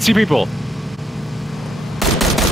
see people.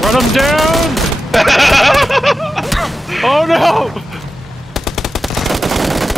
Run them down! oh no!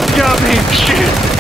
He got me! Shit!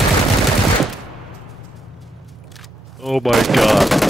Oh my god.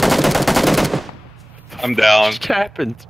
I'm down. What happened?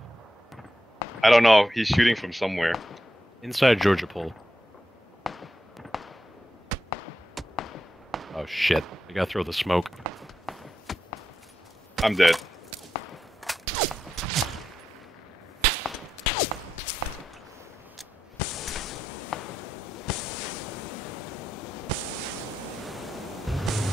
I don't know. He's shooting from somewhere. Inside Georgopol. Oh shit. I gotta throw the smoke. I'm dead.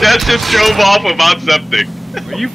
That just drove off without something. Are you